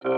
This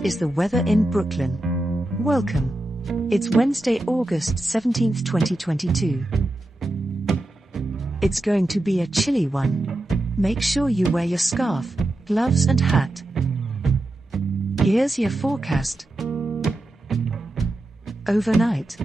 is the weather in Brooklyn. Welcome. It's Wednesday, August 17th, 2022. It's going to be a chilly one. Make sure you wear your scarf, gloves, and hat. Here's your forecast. Overnight,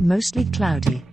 mostly cloudy.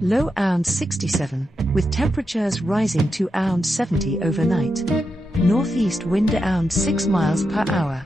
Low around 67, with temperatures rising to around 70 overnight. Northeast wind around 6 miles per hour.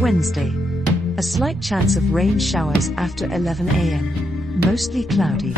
Wednesday. A slight chance of rain showers after 11 am. Mostly cloudy.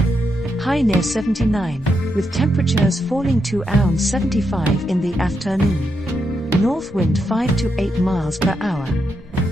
High near 79, with temperatures falling to around 75 in the afternoon. North wind 5 to 8 miles per hour.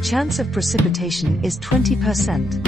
Chance of precipitation is 20%.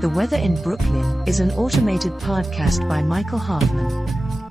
The Weather in Brooklyn is an automated podcast by Michael Hoffman.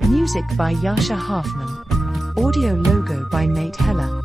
Music by Jascha Hoffman. Audio logo by Nate Heller.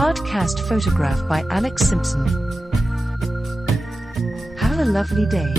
Podcast photograph by Alex Simpson. Have a lovely day.